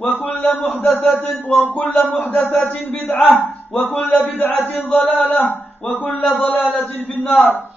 وكل محدثة وكل محدثة بدعة وكل بدعة ضلالة وكل ضلالة في النار.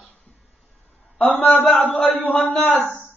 أما بعد أيها الناس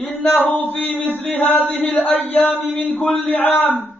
إنه في مثل هذه الأيام من كل عام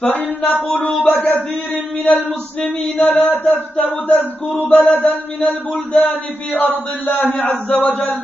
فإن قلوب كثير من المسلمين لا تفتأ تذكر بلدا من البلدان في أرض الله عز وجل.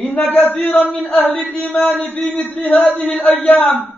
إن كثيرا من أهل الإيمان في مثل هذه الأيام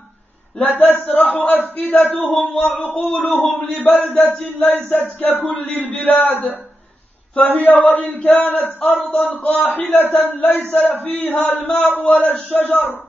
لتسرح أفئدتهم وعقولهم لبلدة ليست ككل البلاد فهي وإن كانت أرضا قاحلة ليس فيها الماء ولا الشجر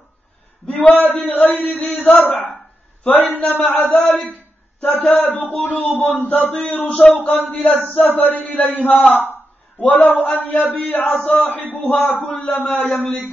بواد غير ذي زرع فإن مع ذلك تكاد قلوب تطير شوقا إلى السفر إليها ولو أن يبيع صاحبها كل ما يملك.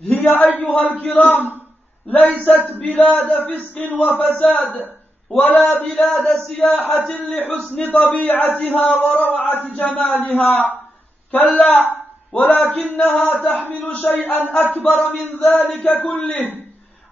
هي أيها الكرام ليست بلاد فسق وفساد ولا بلاد سياحة لحسن طبيعتها وروعة جمالها. كلا ولكنها تحمل شيئا أكبر من ذلك كله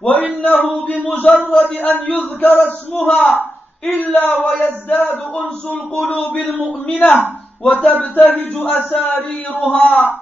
وإنه بمجرد أن يذكر اسمها إلا ويزداد أنس القلوب المؤمنة وتبتهج أساريرها.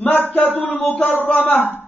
مكة المكرمة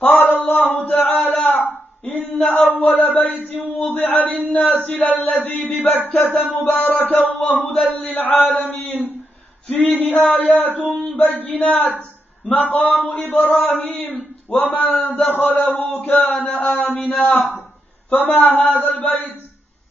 قال الله تعالى إن أول بيت وضع للناس للذي ببكة مباركا وهدى للعالمين. فيه آيات بينات مقام إبراهيم ومن دخله كان آمنا. فما هذا البيت؟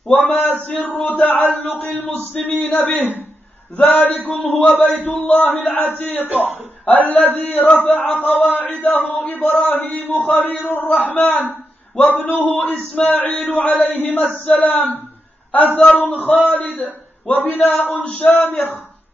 وما سر تعلق المسلمين به؟ ذلكم هو بيت الله العتيق. الذي رفع قواعده إبراهيم خليل الرحمن وابنه إسماعيل عليهما السلام أثر خالد وبناء شامخ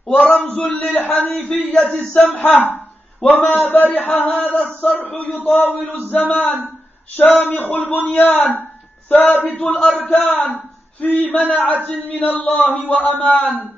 ورمز للحنيفية السمحة. وما برح هذا الصرح يطاول الزمان شامخ البنيان ثابت الأركان في منعة من الله وأمان.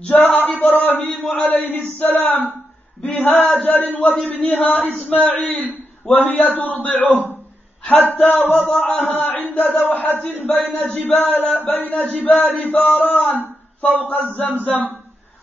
جاء إبراهيم عليه السلام بهاجر وبابنها إسماعيل وهي ترضعه. حتى وضعها عند دوحة بين جبال بين جبال فاران فوق الزمزم.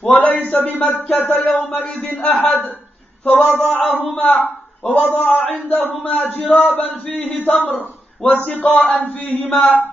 وليس بمكة يومئذ أحد. فوضعهما ووضع عندهما جرابا فيه تمر وسقاء فيه ماء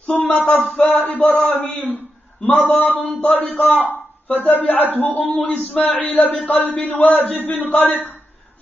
ثم قفى إبراهيم مضى منطلقا. فتبعته أم إسماعيل بقلب واجف قلق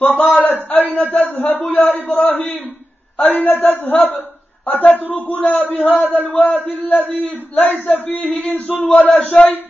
فقالت أين تذهب يا إبراهيم؟ أين تذهب؟ أتتركنا بهذا الوادي الذي ليس فيه إنس ولا شيء؟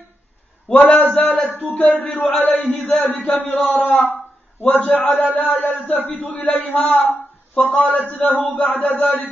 ولا زالت تكرر عليه ذلك مرارا وجعل لا يلتفت إليها فقالت له بعد ذلك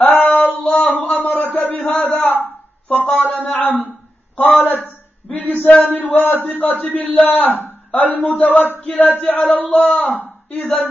آه الله أمرك بهذا؟ فقال نعم. قالت بلسان الواثقة بالله المتوكلة على الله. إذا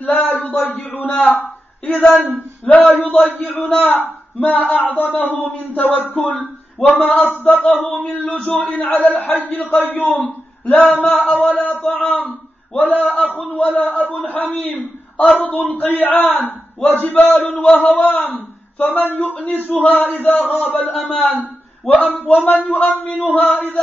لا يضيعنا. إذا لا يضيعنا ما أعظمه من توكل وما أصدقه من لجوء على الحي القيوم. لا ماء ولا طعام ولا أخ ولا أب حميم. أرض قيعان وجبال وهوام. فمن يؤنسها إذا غاب الأمان. ومن يؤمنها إذا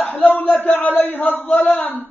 احلولك عليها الظلام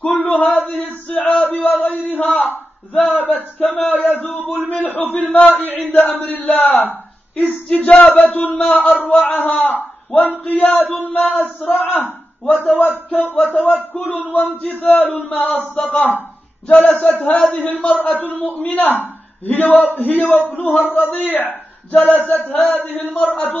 كل هذه الصعاب وغيرها ذابت كما يذوب الملح في الماء عند أمر الله. استجابة ما أروعها وانقياد ما أسرعه وتوكل, وتوكل وامتثال ما أصدقه. جلست هذه المرأة المؤمنة هي وابنها الرضيع. جلست هذه المرأة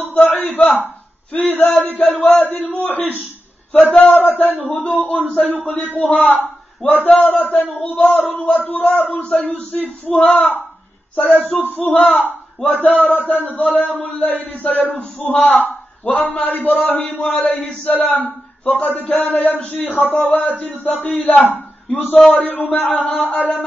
الضعيفة في ذلك الوادي الموحش فتارة هدوء سيقلقها وتارة غبار وتراب سيسفها سيسفها وتارة ظلام الليل سيلفها. وأما إبراهيم عليه السلام فقد كان يمشي خطوات ثقيلة يصارع معها ألم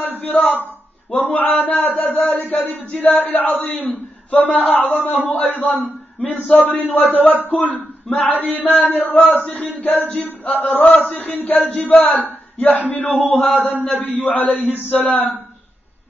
الفراق ومعاناة ذلك الابتلاء العظيم فما أعظمه أيضا من صبر وتوكل مع إيمان راسخ كالجب راسخ كالجبال يحمله هذا النبي عليه السلام.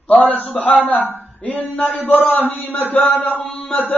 قال سبحانه إن إبراهيم كان أمة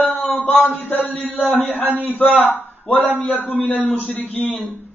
قانتا لله حنيفا ولم يك من المشركين.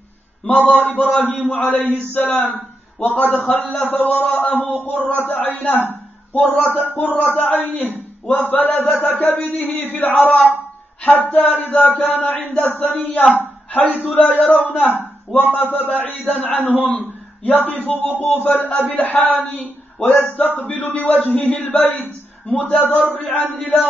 مضى إبراهيم عليه السلام وقد خلف وراءه قرة عينه قرة, قرة عينه وفلذة كبده في العراء. حتى إذا كان عند الثنية حيث لا يرونه وقف بعيدا عنهم. يقف وقوف الأب الحاني ويستقبل بوجهه البيت متضرعا إلى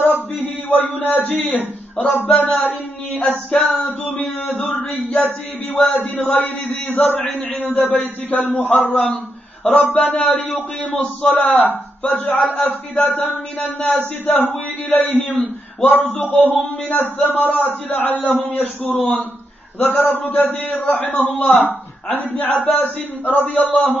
ربه ويناجيه. ربنا إني أسكنت من ذريتي بواد غير ذي زرع عند بيتك المحرم. ربنا ليقيموا الصلاة فاجعل أفئدة من الناس تهوي إليهم. وارزقهم من الثمرات لعلهم يشكرون. ذكر ابن كثير رحمه الله عن ابن عباس رضي الله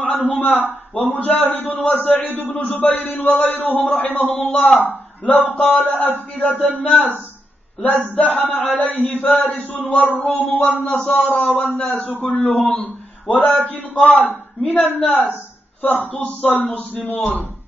عنهما ومجاهد وسعيد بن جبير وغيرهم رحمهم الله لو قال أفئدة الناس لازدحم عليه فارس والروم والنصارى والناس كلهم ولكن قال من الناس فاختص المسلمون.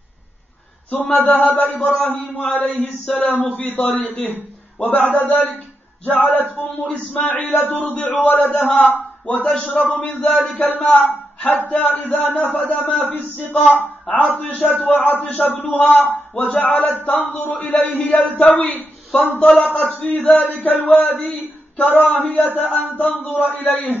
ثم ذهب إبراهيم عليه السلام في طريقه وبعد ذلك جعلت أم إسماعيل ترضع ولدها وتشرب من ذلك الماء حتى إذا نفد ما في السقاء عطشت وعطش ابنها وجعلت تنظر إليه يلتوي فانطلقت في ذلك الوادي كراهية أن تنظر إليه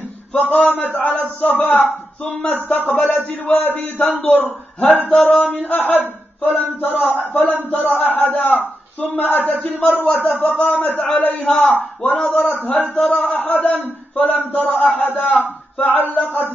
فقامت على الصفا ثم استقبلت الوادي تنظر هل ترى من أحد؟ فلم ترى فلم ترى أحدا. ثم أتت المروة فقامت عليها ونظرت هل ترى أحدا؟ فلم ترى أحدا. فعلقت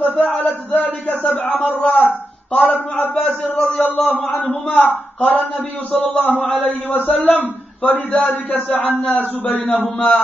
ففعلت ذلك سبع مرات. قال ابن عباس رضي الله عنهما قال النبي صلى الله عليه وسلم فلذلك سعى الناس بينهما.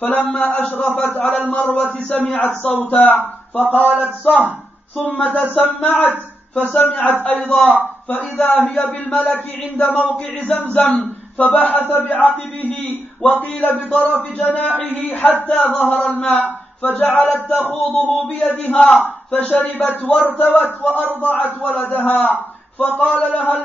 فلما أشرفت على المروة سمعت صوتا فقالت صه ثم تسمعت. فسمعت أيضا فإذا هي بالملك عند موقع زمزم فبحث بعقبه وقيل بطرف جناحه حتى ظهر الماء فجعلت تخوضه بيدها فشربت وارتوت وأرضعت ولدها فقال لها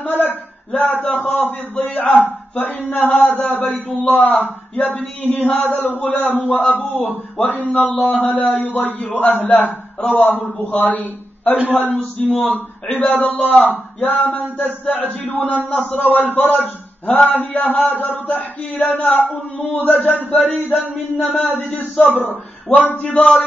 الملك لا تخاف الضيعة فإن هذا بيت الله يبنيه هذا الغلام وأبوه وإن الله لا يضيع أهله رواه البخاري. أيها المسلمون عباد الله يا من تستعجلون النصر والفرج ها هي هاجر تحكي لنا انموذجا فريدا من نماذج الصبر وانتظار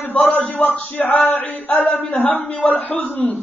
الفرج واقشعاع ألم الهم والحزن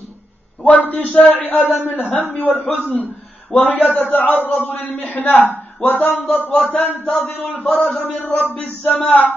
وانقشاع ألم الهم والحزن وهي تتعرض للمحنة وتنتظر الفرج من رب السماء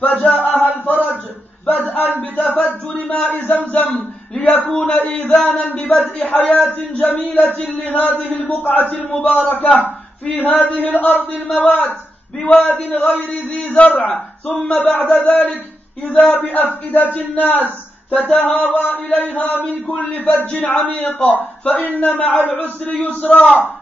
فجاءها الفرج بدءا بتفجر ماء زمزم ليكون إيذانا ببدء حياة جميلة لهذه البقعة المباركة في هذه الأرض الموات بواد غير ذي زرع. ثم بعد ذلك إذا بأفئدة الناس تتهاوى إليها من كل فج عميق. فإن مع العسر يسرا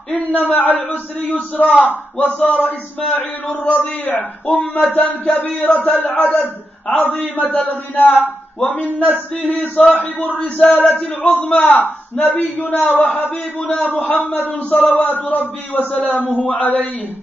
إن مع العسر يسرا. وصار إسماعيل الرضيع أمة كبيرة العدد عظيمة الغناء. ومن نسله صاحب الرسالة العظمى نبينا وحبيبنا محمد صلوات ربي وسلامه عليه.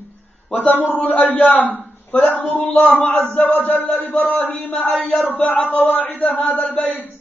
وتمر الأيام فيأمر الله عز وجل إبراهيم أن يرفع قواعد هذا البيت.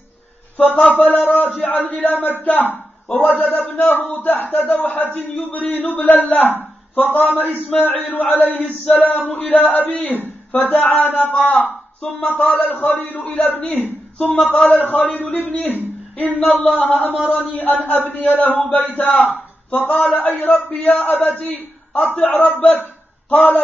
فقفل راجعا إلى مكة ووجد ابنه تحت دوحة يبري نبلا له. فقام إسماعيل عليه السلام إلى أبيه فتعانقا ثم قال الخليل إلى ابنه ثم قال الخليل لابنه إن الله أمرني أن أبني له بيتا. فقال أي ربي يا أبتي أطع ربك. قال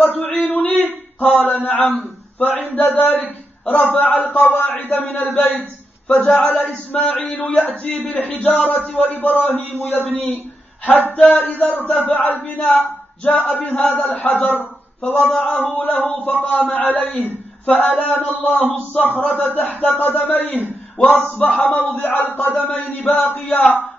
وتعينني؟ قال نعم. فعند ذلك رفع القواعد من البيت فجعل إسماعيل يأتي بالحجارة وإبراهيم يبني. حتى إذا ارتفع البناء جاء بهذا الحجر فوضعه له فقام عليه. فألان الله الصخرة تحت قدميه وأصبح موضع القدمين باقيا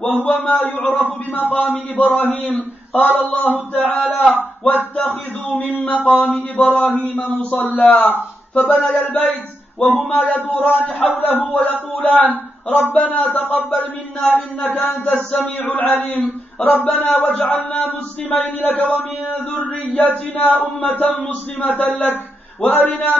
وهو ما يعرف بمقام إبراهيم. قال الله تعالى واتخذوا من مقام إبراهيم مصلى. فبني البيت وهما يدوران حوله ويقولان ربنا تقبل منا إنك أنت السميع العليم. ربنا واجعلنا مسلمين لك ومن ذريتنا أمة مسلمة لك. وأرنا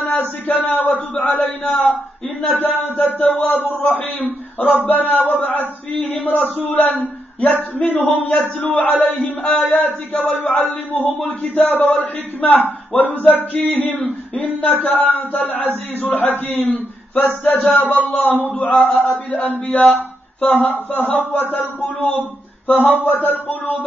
مناسكنا وتب علينا إنك أنت التواب الرحيم. ربنا وابعث فيهم رسولا يت منهم يتلو عليهم آياتك ويعلمهم الكتاب والحكمة ويزكيهم إنك أنت العزيز الحكيم. فاستجاب الله دعاء أبي الأنبياء. فهوت القلوب فهوت القلوب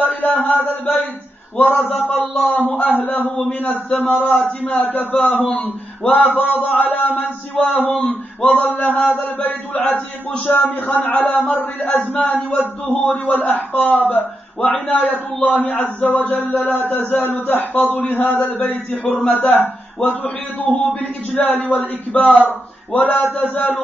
إلى هذا البيت. ورزق الله أهله من الثمرات ما كفاهم وأفاض على من سواهم وظل هذا البيت العتيق شامخا على مر الأزمان والدهور والأحقاب. وعناية الله عز وجل لا تزال تحفظ لهذا البيت حرمته وتحيطه بالإجلال والإكبار. ولا تزال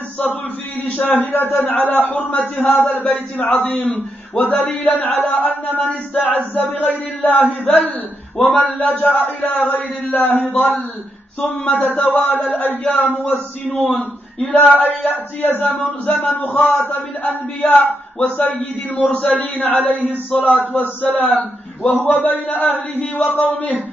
قصة الفيل شاهدة على حرمة هذا البيت العظيم. ودليلا على أن من استعز بغير الله ذل ومن لجأ إلى غير الله ضل. ثم تتوالى الأيام والسنون. إلى أن يأتي زمن, زمن خاتم الأنبياء وسيد المرسلين عليه الصلاة والسلام وهو بين أهله وقومه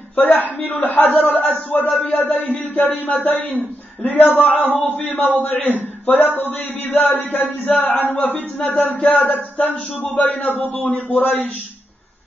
فيحمل الحجر الأسود بيديه الكريمتين ليضعه في موضعه فيقضي بذلك نزاعا وفتنة كادت تنشب بين بطون قريش.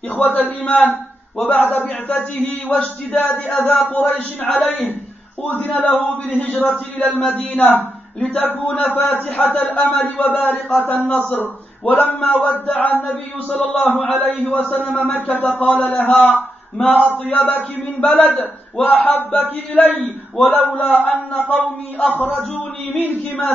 إخوة الإيمان وبعد بعثته واشتداد أذى قريش عليه أذن له بالهجرة إلى المدينة لتكون فاتحة الأمل وبارقه النصر. ولما ودع النبي صلى الله عليه وسلم مكة قال لها ما أطيبك من بلد وأحبك إلي ولولا أن قومي أخرجوني منك ما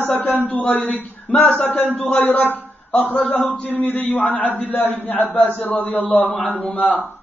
سكنت غيرك ما سكنت غيرك. أخرجه الترمذي عن عبد الله بن عباس رضي الله عنهما.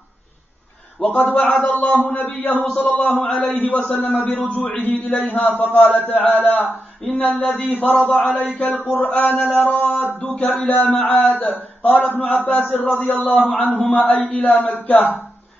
وقد وعد الله نبيه صلى الله عليه وسلم برجوعه إليها فقال تعالى إن الذي فرض عليك القرآن لرادك إلى معاد. قال ابن عباس رضي الله عنهما أي إلى مكة.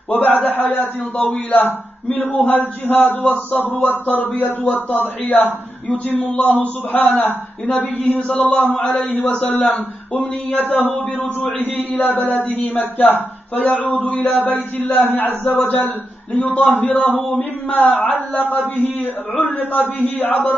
وبعد حياة طويلة ملؤها الجهاد والصبر والتربية والتضحية. يتم الله سبحانه لنبيه صلى الله عليه وسلم أمنيته برجوعه إلى بلده مكة فيعود إلى بيت الله عز وجل ليطهره مما علق به علق به عبر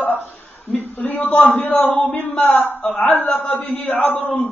ليطهره مما علق به عبر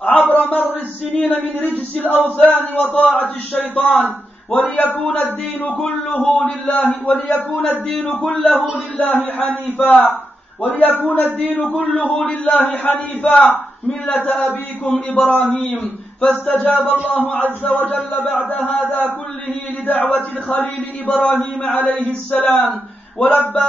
عبر مر السنين من رجس الأوثان وطاعة الشيطان. وليكون الدين كله لله وليكون الدين كله لله حنيفا. وليكون الدين كله لله حنيفا. ملة أبيكم إبراهيم. فاستجاب الله عز وجل بعد هذا كله لدعوة الخليل إبراهيم عليه السلام. ولبى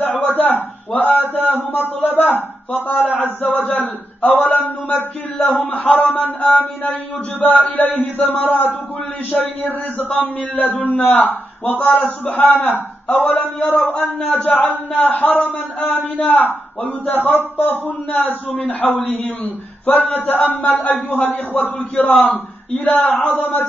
دعوته وآتاه مطلبه فقال عز وجل أولم نمكن لهم حرما آمنا يجبى إليه ثمرات كل شيء رزقا من لدنا. وقال سبحانه أولم يروا أنا جعلنا حرما آمنا ويتخطف الناس من حولهم. فلنتأمل أيها الإخوة الكرام إلى عظمة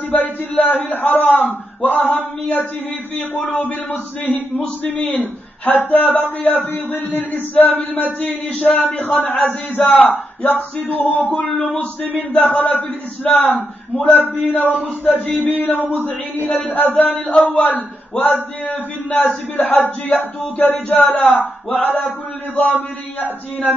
بيت الله الحرام وأهميته في قلوب المسلمين حتى بقي في ظل الإسلام المتين شامخا عزيزا يقصده كل مسلم دخل في الإسلام ملبين ومستجيبين ومذعنين للأذان الأول وأذن في الناس بالحج يأتوك رجالا وعلى كل ضامر يأتين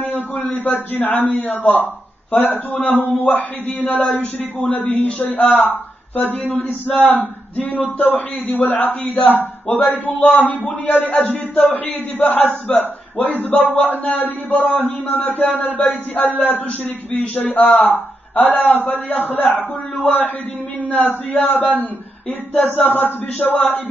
من كل فج عميق. فيأتونه موحدين لا يشركون به شيئا. فدين الإسلام دين التوحيد والعقيدة. وبيت الله بني لأجل التوحيد فحسب. وإذ بوأنا لإبراهيم مكان البيت ألا تشرك بي شيئا. ألا فليخلع كل واحد منا ثيابا. اتسخت بشوائب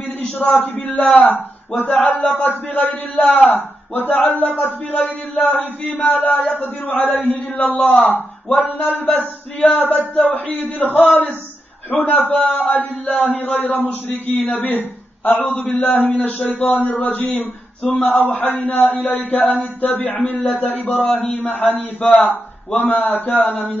الإشراك بالله. وتعلقت بغير الله. وتعلقت بغير الله فيما لا يقدر عليه إلا الله. ولنلبس ثياب التوحيد الخالص حنفاء لله غير مشركين به. أعوذ بالله من الشيطان الرجيم. ثم أوحينا إليك أن اتبع ملة إبراهيم حنيفا. وما كان من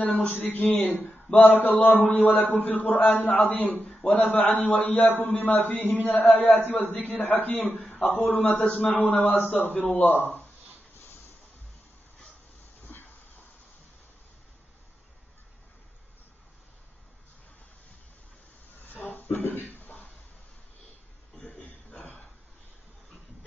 المشركين. بارك الله لي ولكم في القرآن العظيم. ونفعني وإياكم بما فيه من الآيات والذكر الحكيم. أقول ما تسمعون وأستغفر الله.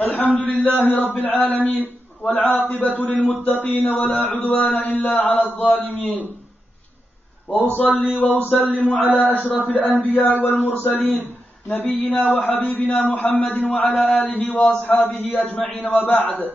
الحمد لله رب العالمين والعاقبة للمتقين ولا عدوان إلا على الظالمين. وأصلي وأسلم على أشرف الأنبياء والمرسلين نبينا وحبيبنا محمد وعلى آله وأصحابه أجمعين. وبعد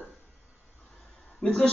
Mes très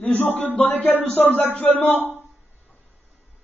les jours dans lesquels nous sommes actuellement,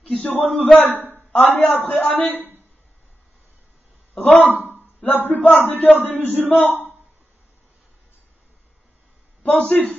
qui se renouvellent année après année, rendent la plupart des cœurs des musulmans pensifs.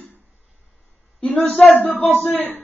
Ils ne cessent de penser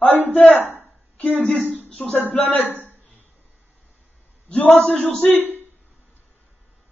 à une terre qui existe sur cette planète. Durant ces jours-ci,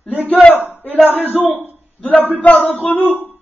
les cœurs et la raison de la plupart d'entre nous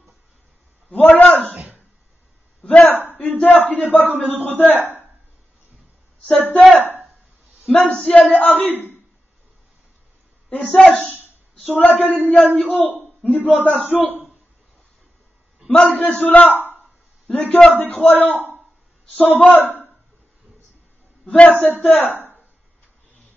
voyagent vers une terre qui n'est pas comme les autres terres. Cette terre, même si elle est aride et sèche, sur laquelle il n'y a ni eau ni plantation, malgré cela, les cœurs des croyants s'envole vers cette terre.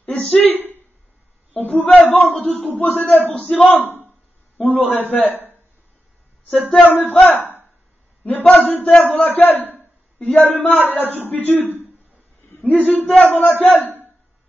Et si on pouvait vendre tout ce qu'on possédait pour s'y rendre, on l'aurait fait. Cette terre, mes frères, n'est pas une terre dans laquelle il y a le mal et la turpitude, ni une terre dans laquelle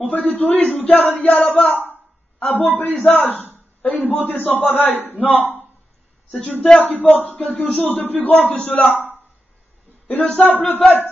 on fait du tourisme car il y a là-bas un beau paysage et une beauté sans pareil. Non. C'est une terre qui porte quelque chose de plus grand que cela. Et le simple fait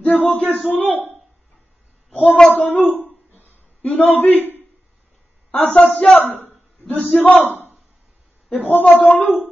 d'évoquer son nom provoque en nous une envie insatiable de s'y rendre et provoque en nous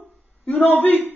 une envie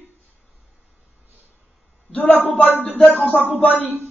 d'être en sa compagnie.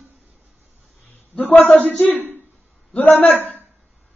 De quoi s'agit-il? De la Mecque,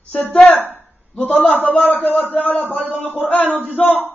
cette terre dont Allah wa parlait dans le Coran en disant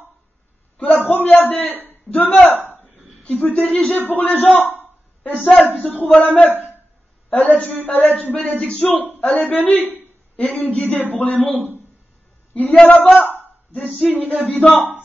que la première des demeures qui fut érigée pour les gens et celle qui se trouve à la Mecque, elle est, une, est bénédiction, elle est bénie et une guidée pour les mondes. Il y a là-bas des signes évidents.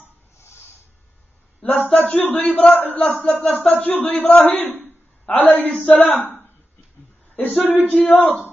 La stature de, Ibra, la, stature de Ibrahim, alayhi salam, et celui qui entre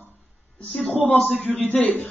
s'y trouve en sécurité.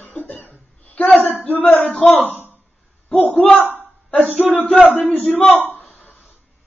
Quelle est cette demeure étrange? Pourquoi est-ce que le cœur des musulmans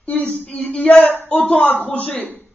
y est autant accroché?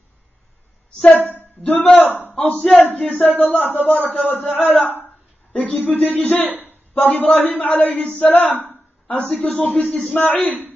Cette demeure ancienne qui est celle d'Allah wa ta'ala et qui fut érigée par Ibrahim alayhi salam ainsi que son fils Ismaïl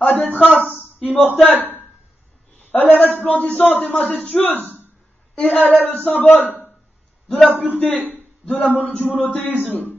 a des traces immortelles. Elle est resplendissante et majestueuse et elle est le symbole de la pureté du monothéisme.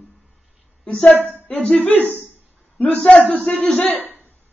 Et cet édifice ne cesse de s'ériger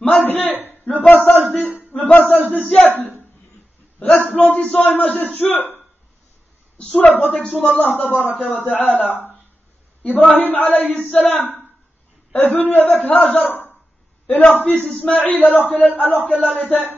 malgré le passage des, siècles resplendissant et majestueux, sous la protection d'Allah. Ibrahim alayhi salam est venu avec Hajar et leur fils Ismaïl alors qu'elle alors qu'elle l'allaitait.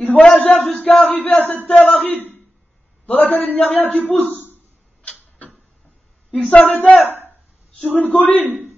Ils voyagèrent jusqu'à arriver à cette terre aride il n'y a rien qui pousse. Ils s'arrêtèrent sur une colline,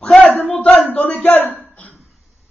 près des montagnes dans lesquelles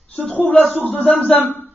se trouve la source de Zamzam.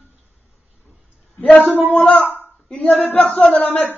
Et à ce moment-là, il n'y avait personne à la Mecque.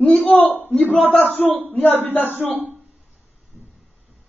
Ni eau, ni plantation, ni habitation.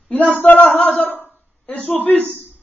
Il installa Hajar et son fils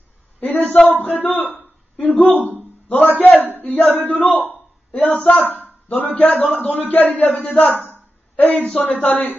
et laissa auprès d'eux une gourde dans laquelle il y avait de l'eau et un sac dans lequel, dans, lequel il y avait des dates. Et il s'en est allé.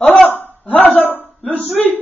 Alors, Hajar le suit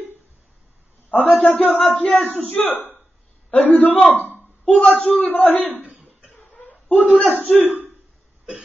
avec un cœur inquiet et soucieux. Elle lui demande, où vas-tu Ibrahim? Où nous laisses-tu?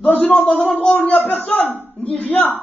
Dans, dans un endroit où il n'y a personne, ni rien.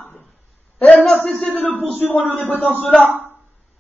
Et elle n'a cessé de le poursuivre en lui répétant cela.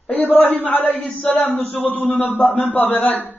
Et Ibrahim alayhi salam ne se retourne même pas, même pas vers elle.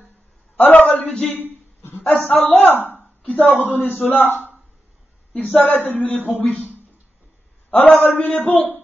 Alors elle lui dit, est-ce Allah qui t'a ordonné cela Il s'arrête et lui répond oui. Alors elle lui répond,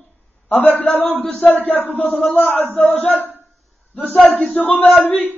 avec la langue de celle qui a confiance en Allah Azza de celle qui se remet à lui.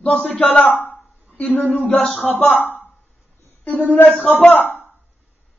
Dans ces cas-là, il ne nous gâchera pas, il ne nous laissera pas.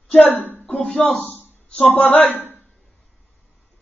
Quelle confiance sans pareil,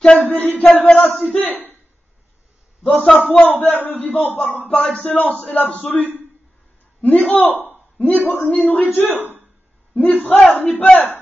quelle, quelle véracité dans sa foi envers le vivant par, excellence et l'absolu. Ni eau, ni, nourriture, ni frère, ni père.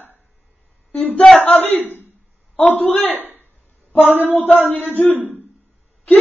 Une terre aride, entourée par les montagnes et les dunes. Qui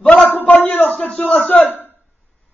va l'accompagner lorsqu'elle sera seule?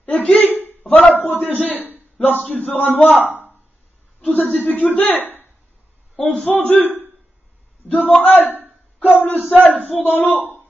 Et qui va la protéger lorsqu'il fera noir? Toutes ces difficultés ont fondu devant elle comme le sel fond dans l'eau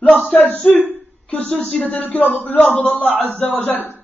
lorsqu'elle sut que ceci n'était que l'ordre d'Allah Azza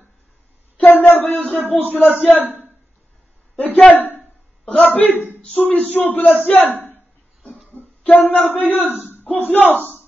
Quelle merveilleuse réponse que la sienne et quelle rapide soumission que la sienne quelle merveilleuse confiance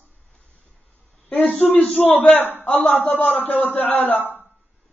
et soumission envers Allah wa ta'ala.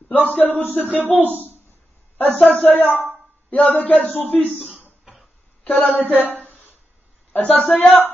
Lorsqu'elle reçut cette réponse, elle s'assaya et avec elle son fils, qu'elle était. Elle s'assaya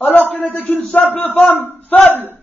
alors qu'elle n'était qu'une simple femme faible,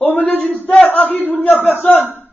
au milieu d'une terre aride où il n'y a personne.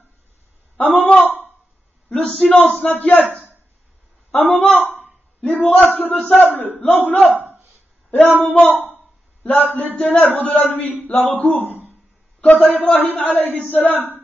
Un moment, le silence l'inquiète. Un moment, les bourrasques de sable l'enveloppent. Et un moment, les ténèbres de la nuit la recouvrent. Quant à Ibrahim alayhi salam,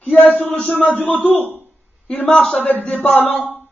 qui est sur le chemin du retour, il marche avec des pas lents.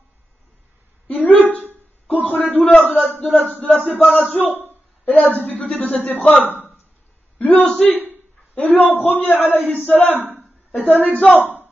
Il lutte contre les douleurs de la, de la, de la séparation et la difficulté de cette épreuve. Lui aussi, et lui en premier alayhi salam, est un exemple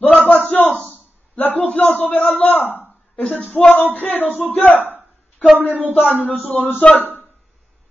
dans la patience, la confiance envers Allah et cette foi ancrée dans son cœur, comme les montagnes le sont dans le sol.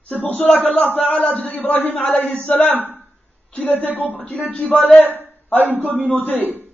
C'est pour cela qu'Allah Ta'ala dit d'Ibrahim alayhi salam qu'il était, qu'il équivalait à une communauté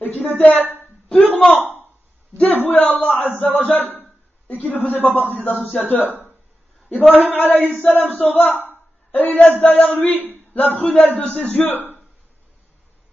et qu'il était purement dévoué à Allah Azza wa et qu'il ne faisait pas partie des associateurs. Ibrahim alayhi salam s'en va et il laisse derrière lui la prunelle de ses yeux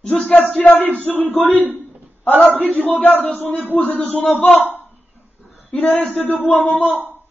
jusqu'à ce qu'il arrive sur une colline à l'abri du regard de son épouse et de son enfant. Il est resté debout un moment.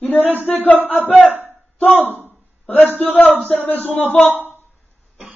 Il est resté comme un père tendre resterait à observer son enfant.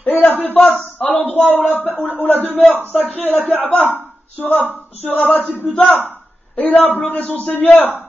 Et il a fait face à l'endroit où la, demeure sacrée, la Kaaba, sera, sera bâtie plus tard. Et il a imploré son Seigneur.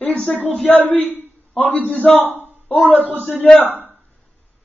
Et il s'est confié à lui en lui disant, Ô notre Seigneur,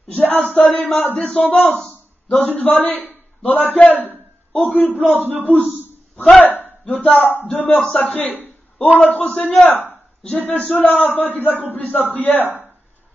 j'ai installé ma descendance dans une vallée dans laquelle aucune plante ne pousse, près de ta demeure sacrée. Ô notre Seigneur, j'ai fait cela afin qu'ils accomplissent la prière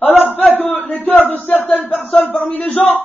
alors fait que les cœurs de certaines personnes parmi les gens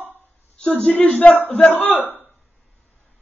se dirigent vers, vers eux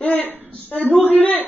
et, et nourris-les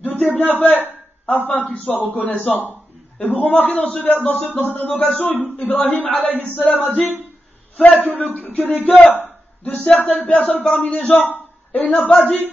de tes bienfaits afin qu'ils soient reconnaissants. Et vous remarquez dans, ce, dans, ce, dans cette invocation, Ibrahim alayhi salam a dit, fait que, le, que les cœurs de certaines personnes parmi les gens, et il n'a pas dit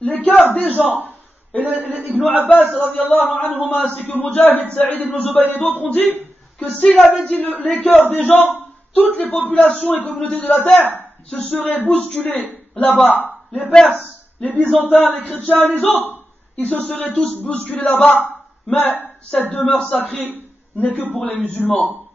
les cœurs des gens. Et Ibn Abbas, anhu, ainsi que Mujahid, Saïd ibn Zubayr et d'autres ont dit, que s'il avait dit les cœurs des gens, toutes les populations et communautés de la terre se seraient bousculées là-bas. Les Perses, les Byzantins, les chrétiens et les autres, ils se seraient tous bousculés là-bas. Mais cette demeure sacrée n'est que pour les musulmans.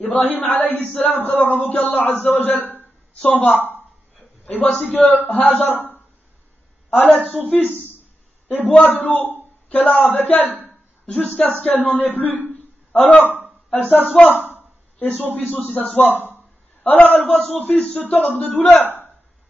Ibrahim après avoir invoqué Allah s'en va. Et voici que Hajar allait son fils et boit de l'eau qu'elle a avec elle jusqu'à ce qu'elle n'en ait plus. Alors, elle s'assoit et son fils aussi s'assoit. Alors elle voit son fils se tordre de douleur,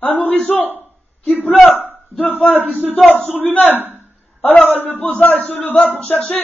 un nourrisson qui pleure de faim, qui se tord sur lui-même. Alors elle le posa et se leva pour chercher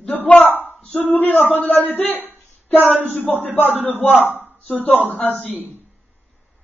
de quoi se nourrir afin de l'allaiter, car elle ne supportait pas de le voir se tordre ainsi.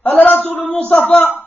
Elle alla sur le mont Safa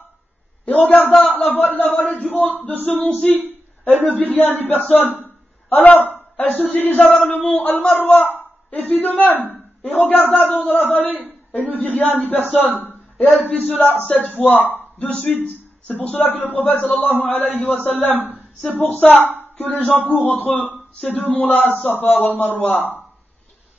et regarda la, vallée du haut de ce mont-ci. Elle ne vit rien ni personne. Alors, elle se dirigea vers le mont Al-Marwa et fit de même et regarda dans la vallée. Elle ne vit rien ni personne. Et elle fit cela sept fois de suite. C'est pour cela que le prophète sallallahu alayhi wa sallam, c'est pour ça que les gens courent entre ces deux monts-là, Safa ou Al-Marwa.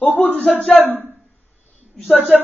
Au bout du septième, du septième,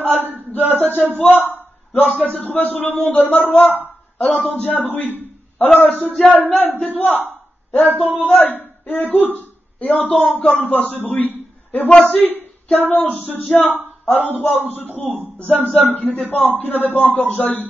de la septième fois, lorsqu'elle se trouvait sur le mont Al-Marwa, elle entendit un bruit. Alors elle se dit à elle-même, tais-toi, et elle tend l'oreille, et écoute, et entend encore une fois ce bruit. Et voici qu'un ange se tient à l'endroit où se trouve Zamzam, qui n'était pas, qui n'avait pas encore jailli.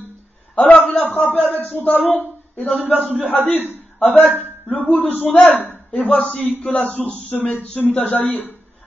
Alors il a frappé avec son talon, et dans une version du hadith, avec le bout de son aile, et voici que la source se, met, se mit à jaillir.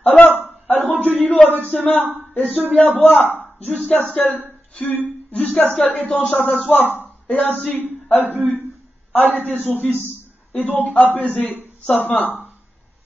Alors, elle recueillit l'eau avec ses mains, et se mit à boire, jusqu'à ce qu'elle fût, jusqu'à ce qu'elle étancha sa soif, et ainsi elle put allaiter son fils et donc apaiser sa faim.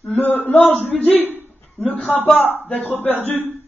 L'ange lui dit, ne crains pas d'être perdu,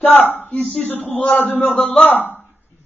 car ici se trouvera la demeure d'Allah.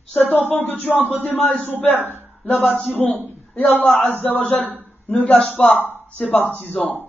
Cet enfant que tu as entre tes mains et son père la bâtiront. Et Allah Azzawajal ne gâche pas ses partisans.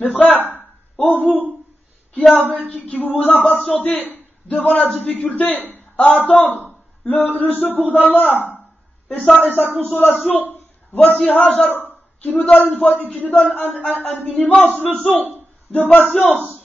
Mes frères, ô vous qui, avez, qui, vous vous impatientez devant la difficulté à attendre le secours d'Allah, et sa, sa consolation. Voici Hajar qui nous donne une qui nous donne une immense leçon de patience,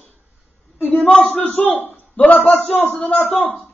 une immense leçon dans la patience et dans l'attente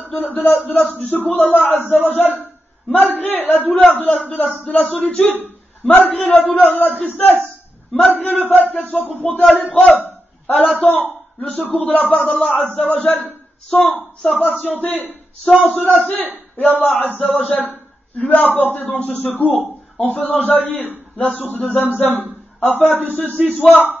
du secours d'Allah Azzawajal, malgré la douleur de la, de la solitude, malgré la douleur de la tristesse, malgré le fait qu'elle soit confrontée à l'épreuve, elle attend le secours de la part d'Allah Azzawajal sans s'impatienter, sans se lasser, et Allah Azzawajal lui a apporté donc ce secours en faisant jaillir la source de Zamzam, afin que ceci soit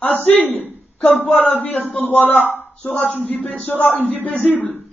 un signe comme quoi la vie à cet endroit-là sera une vie, sera une vie paisible.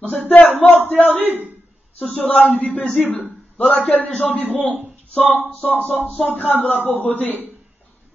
Dans cette terre morte et aride, ce sera une vie paisible dans laquelle les gens vivront sans, sans, sans, sans craindre la pauvreté.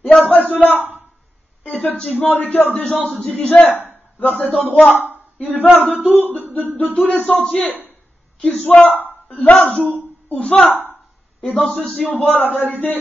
Et après cela, effectivement, les cœurs des gens se dirigèrent vers cet endroit. Ils vinrent de, tous les sentiers, qu'ils soient large ou, ou fin. Et dans ceci, on voit la réalité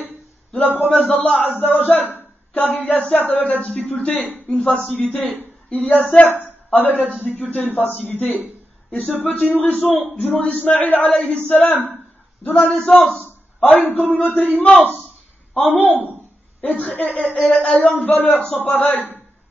de la promesse d'Allah Azzawajal. Car il y a certes avec la difficulté une facilité. Il y a certes avec la difficulté une facilité. Et ce petit nourrisson du nom d'Ismaïl alayhi salam de la naissance à une communauté immense, en nombre, et, ayant une valeur sans pareil.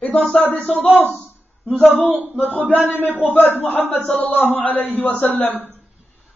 Et dans sa descendance, nous avons notre bien-aimé prophète Muhammad sallallahu alayhi wa sallam,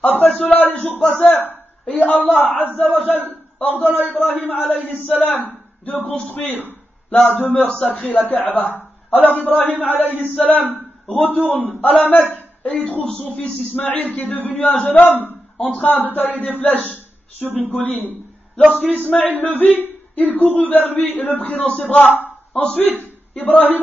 après cela, les jours passèrent et Allah Azzawajal ordonne à Ibrahim alayhi salam de construire la demeure sacrée, la Kaaba. Alors Ibrahim alayhi salam retourne à la Mecque et il trouve son fils Ismaïl qui est devenu un jeune homme en train de tailler des flèches sur une colline. Lorsque Ismaïl le vit, il courut vers lui et le prit dans ses bras. Ensuite, Ibrahim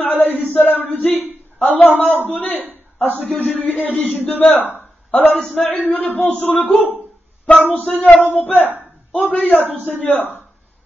alayhi salam lui dit, Allah m'a ordonné à ce que je lui érige une demeure alors Ismaël lui répond sur le coup, par mon Seigneur ou mon Père, obéis à ton Seigneur.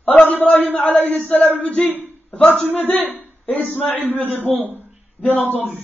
Alors Ibrahim alayhi salam lui dit, vas-tu m'aider? Et Ismaël lui répond, bien entendu.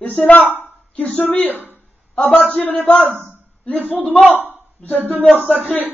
Et c'est là qu'ils se mirent à bâtir les bases, les fondements de cette demeure sacrée.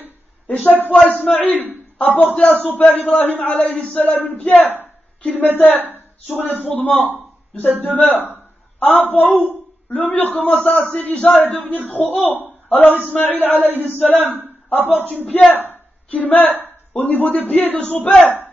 Et chaque fois Ismaël apportait à son père Ibrahim alayhi salam une pierre qu'il mettait sur les fondements de cette demeure, à un point où le mur commença à s'ériger et devenir trop haut. Alors Ismaïl alayhi salam apporte une pierre qu'il met au niveau des pieds de son père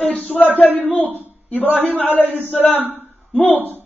et sur laquelle il monte. Ibrahim alayhi salam monte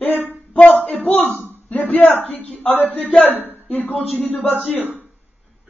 et porte et pose les pierres avec lesquelles il continue de bâtir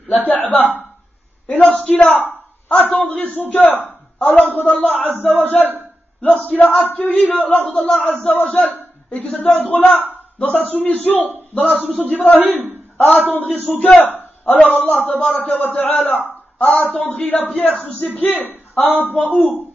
la Kaaba. Et lorsqu'il a attendri son cœur à l'ordre d'Allah Azzawajal, lorsqu'il a accueilli l'ordre d'Allah Azzawajal, et que cet ordre-là dans sa soumission, dans la soumission d'Ibrahim, a attendri son cœur. Alors Allah wa ta'ala a attendri la pierre sous ses pieds à un point où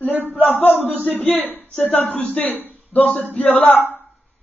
la forme de ses pieds s'est incrustée dans cette pierre-là.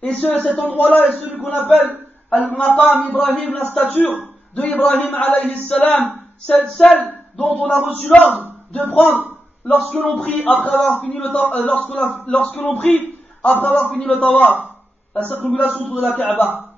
Et ce, cet endroit-là est celui qu'on appelle Al-Maqam Ibrahim, la stature de Ibrahim alayhi salam, celle, celle dont on a reçu l'ordre de prendre lorsque l'on prie après avoir fini le euh, lorsque, lorsque l'on prie après avoir fini le tawaf, la circulation autour de la Kaaba.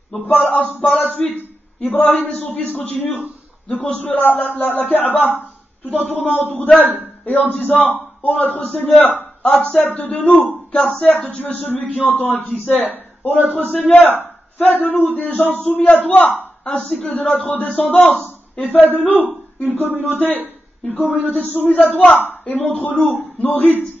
Donc par, la suite, Ibrahim et son fils continuent de construire la, Kaaba tout en tournant autour d'elle et en disant Ô notre Seigneur, accepte de nous, car certes tu es celui qui entend et qui sait. Ô notre Seigneur, fais de nous des gens soumis à toi, ainsi que de notre descendance, et fais de nous une communauté, une communauté soumise à toi, et montre-nous nos rites,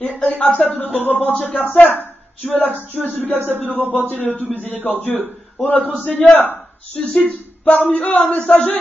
et, accepte notre repentir, car certes, tu es, celui qui accepte de repentir et le tout miséricordieux. Ô notre Seigneur, suscite parmi eux un messager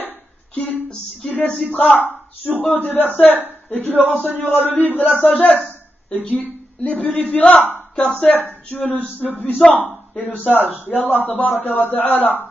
qui, qui récitera sur eux tes versets et qui leur enseignera le livre et la sagesse et qui les purifiera car certes tu es le, puissant et le sage. Et Allah wa ta'ala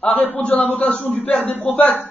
a répondu à l'invocation du Père des prophètes.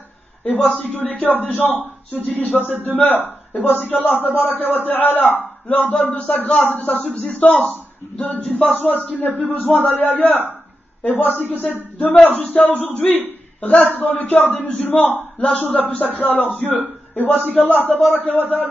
Et voici que les cœurs des gens se dirigent vers cette demeure. Et voici qu'Allah wa ta'ala leur donne de sa grâce et de sa subsistance d'une façon à ce qu'il n'ait plus besoin d'aller ailleurs et voici que cette demeure jusqu'à aujourd'hui reste dans le cœur des musulmans la chose la plus sacrée à leurs yeux. Et voici qu'Allah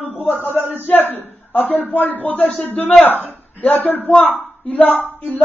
nous prouve à travers les siècles à quel point il protège cette demeure et à quel point il l'a il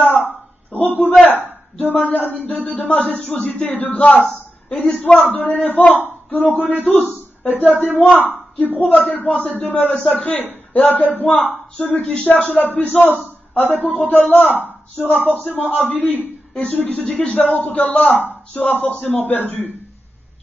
recouvert de, manière, de, majestuosité et de grâce. Et l'histoire de l'éléphant que l'on connaît tous est un témoin qui prouve à quel point cette demeure est sacrée et à quel point celui qui cherche la puissance avec autre qu'Allah sera forcément avili et celui qui se dirige vers autre qu'Allah sera forcément perdu.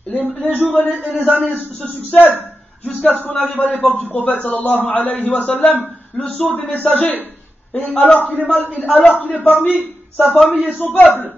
Les, jours et les, années se succèdent jusqu'à ce qu'on arrive à l'époque du prophète sallallahu alayhi wa sallam, le sceau des messagers. Et alors qu'il est mal, alors qu'il est parmi sa famille et son peuple,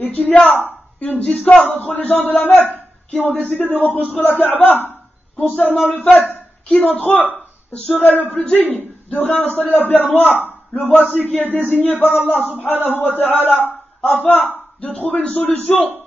et qu'il y a une discorde entre les gens de la Mecque qui ont décidé de reconstruire la Kaaba concernant le fait qui d'entre eux serait le plus digne de réinstaller la pierre noire. Le voici qui est désigné par Allah subhanahu wa ta'ala afin de trouver une solution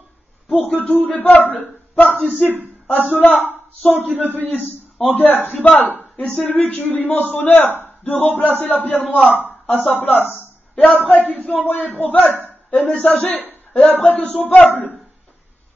pour que tous les peuples participent à cela sans qu'ils ne finissent en guerre tribale. Et c'est lui qui eut l'immense honneur de replacer la pierre noire à sa place. Et après qu'il fut envoyé prophète et messager, et après que son peuple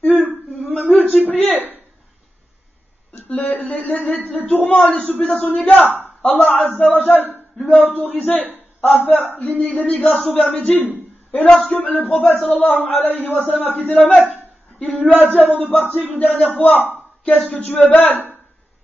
eut multiplié les, les, tourments et les supplices à son égard, Allah lui a autorisé à faire l'émigration vers Médine. Et lorsque le prophète sallallahu alayhi wa sallam a quitté la Mecque, il lui a dit avant de partir une dernière fois, qu'est-ce que tu es belle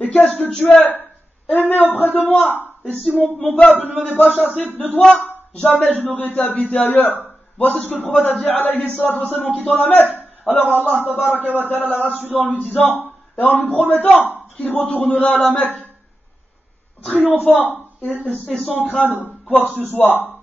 et qu'est-ce que tu es aimé auprès de moi? Et si mon, peuple ne m'avait pas chassé de toi, jamais je n'aurais été habité ailleurs. Voici ce que le prophète a dit alayhi en quittant la Mecque. Alors Allah tabaraka wa l'a rassuré en lui disant et en lui promettant qu'il retournerait à la Mecque triomphant et sans craindre quoi que ce soit.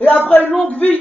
Et après une longue vie,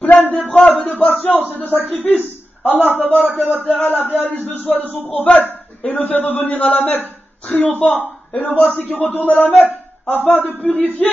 pleine d'épreuves et de patience et de sacrifices, Allah ta'ala réalise le souhait de son prophète et le fait revenir à la Mecque, triomphant. Et le voici qui retourne à la Mecque afin de purifier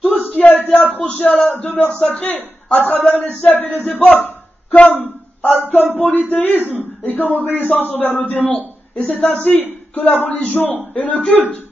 tout ce qui a été accroché à la demeure sacrée à travers les siècles et les époques, comme, comme polythéisme et comme obéissance envers le démon. Et c'est ainsi que la religion et le culte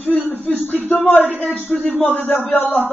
fut, strictement et exclusivement réservé à Allah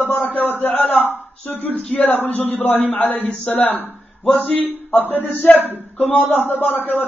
ta'ala, ce culte qui est la religion d'Ibrahim alayhi salam. Voici, après des siècles, comment Allah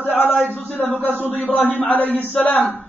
ta'ala a exaucé la vocation d'Ibrahim alayhi salam.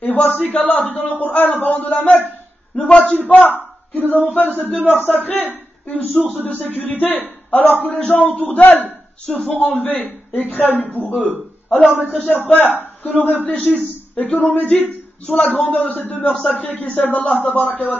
Et voici qu'Allah dit dans le Coran en parlant de la Mecque, ne voit-il pas que nous avons fait de cette demeure sacrée une source de sécurité, alors que les gens autour d'elle se font enlever et craignent pour eux. Alors mes très chers frères, que l'on réfléchisse et que l'on médite sur la grandeur de cette demeure sacrée qui est celle d'Allah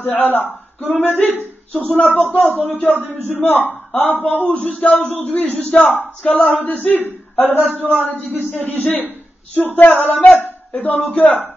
ta'ala, que l'on médite sur son importance dans le cœur des musulmans, à un point où jusqu'à aujourd'hui, jusqu'à ce qu'Allah le décide, elle restera un édifice érigé sur terre à la Mecque et dans nos cœurs.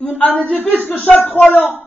un édifice que chaque croyant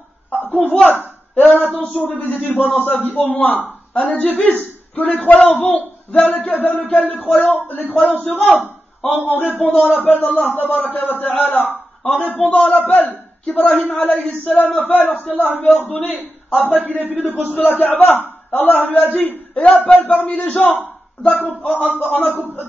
convoite et a l'intention de visiter pendant sa vie au moins. Un édifice que les croyants vont, vers lequel, les croyants, les croyants se rendent. En, répondant à l'appel d'Allah en répondant à l'appel qu'Ibrahim a fait lorsqu'Allah lui a ordonné, après qu'il ait fini de construire la Kaaba, Allah lui a dit, et appelle parmi les gens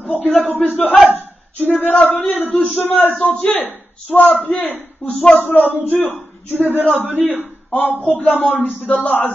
pour qu'ils accomplissent le Hajj, tu les verras venir de tout chemin et sentier, soit à pied ou soit sur leur monture, tu les verras venir en proclamant l'unité d'Allah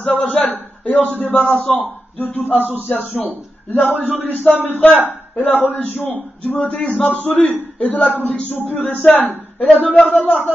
et en se débarrassant de toute association. La religion de l'islam, mes frères, est la religion du monothéisme absolu et de la conviction pure et saine. Et la demeure d'Allah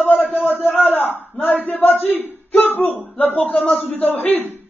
n'a été bâtie que pour la proclamation du tawhid.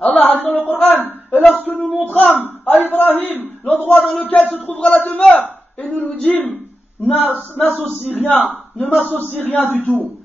Allah a dit dans le Coran, et lorsque nous montrâmes à Ibrahim l'endroit dans lequel se trouvera la demeure, et nous nous dîmes, n'associe rien, ne m'associe rien du tout.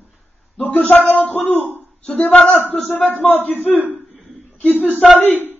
Donc que chacun d'entre nous se débarrasse de ce vêtement qui fut, qui fut sali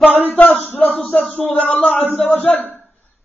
par les tâches de l'association vers Allah Azzawajal,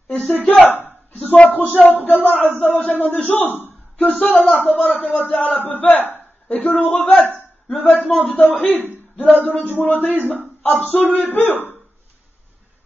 et ses cœurs qui se sont accrochés à autre qu'Allah Azzawajal dans des choses que seul Allah Ta'ala peut faire, et que l'on revête le vêtement du tawhid, de la, de, du monothéisme absolu et pur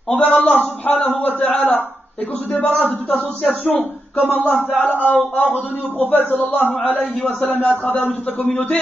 envers Allah subhanahu wa ta'ala et qu'on se débarrasse de toute association comme Allah ta'ala a, ordonné au prophète sallallahu alayhi wa sallam et à travers toute la communauté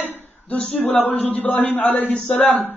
de suivre la religion d'Ibrahim alayhi salam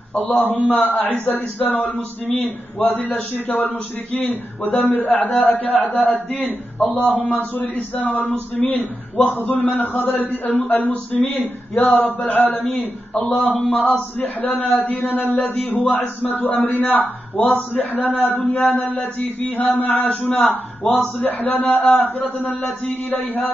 اللهم أعز الإسلام والمسلمين وأذل الشرك والمشركين ودمر أعداءك أعداء الدين. اللهم انصر الإسلام والمسلمين واخذل من خذل المسلمين. يا رب العالمين. اللهم أصلح لنا ديننا الذي هو عصمة أمرنا. واصلح لنا دنيانا التي فيها معاشنا واصلح لنا آخرتنا التي إليها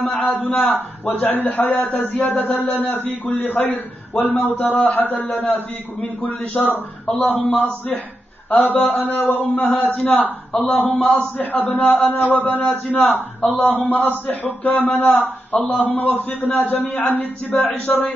معادنا واجعل الحياة زيادة لنا في كل خير والموت راحة لنا في من كل شر. اللهم أصلح آباءنا وأمهاتنا اللهم أصلح أبناءنا وبناتنا اللهم أصلح حكامنا اللهم وفقنا جميعا لاتباع شرع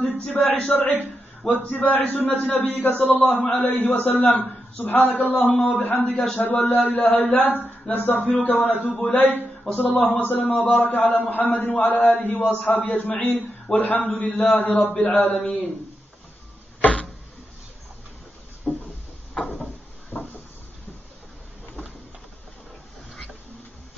لاتباع شرعك واتباع سنة نبيك صلى الله عليه وسلم. سبحانك اللهم وبحمدك أشهد أن لا إله إلا أنت نستغفرك ونتوب إليك وصلى الله وسلم وبارك على محمد وعلى آله وأصحابه أجمعين والحمد لله رب العالمين.